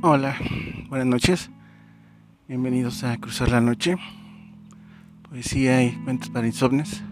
Hola, buenas noches. Bienvenidos a Cruzar la Noche. Poesía y cuentos para insomnes.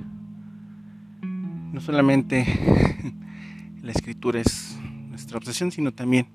No solamente la escritura es nuestra obsesión, sino también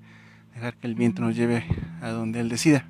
dejar que el viento nos lleve a donde él decida.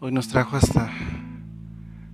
Hoy nos trajo hasta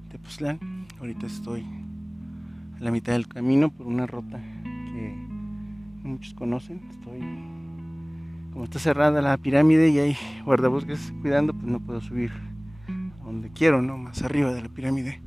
Tepoztlán. Ahorita estoy a la mitad del camino por una ruta que muchos conocen. Estoy como está cerrada la pirámide y hay guardabosques cuidando, pues no puedo subir donde quiero, ¿no? Más arriba de la pirámide.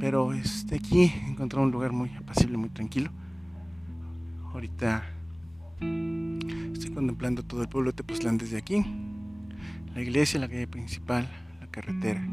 Pero este, aquí encontré un lugar muy apacible, muy tranquilo. Ahorita estoy contemplando todo el pueblo de Tepoztlán desde aquí. La iglesia, la calle principal, la carretera.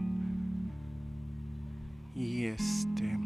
Y este,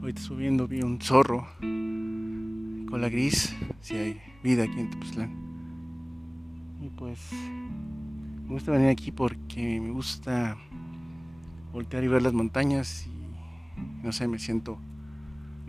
ahorita subiendo vi un zorro con la gris, si hay vida aquí en Tepoztlán pues me gusta venir aquí porque me gusta voltear y ver las montañas y no sé, me siento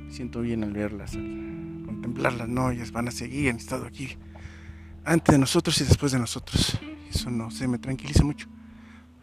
siento bien al verlas, contemplarlas, no, ellas van a seguir, han estado aquí antes de nosotros y después de nosotros. Eso no sé, me tranquiliza mucho.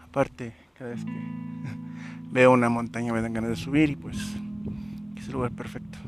Aparte, cada vez que veo una montaña me dan ganas de subir y pues es el lugar perfecto.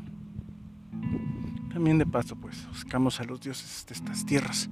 También de paso, pues buscamos a los dioses de estas tierras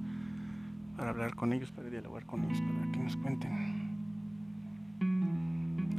para hablar con ellos, para dialogar con ellos, para que nos cuenten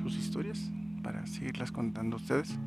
sus historias, para seguirlas contando a ustedes.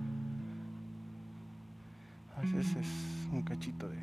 A veces es un cachito de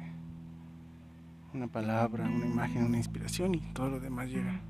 una palabra, una imagen, una inspiración y todo lo demás llega.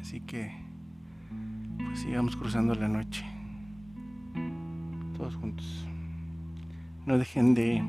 Así que, pues sigamos cruzando la noche, todos juntos. No dejen de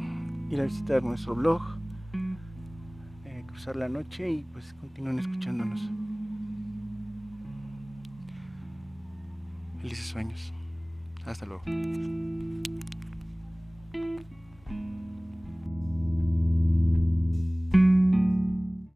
ir a visitar nuestro blog pasar la noche y pues continúen escuchándonos. Felices sueños. Hasta luego.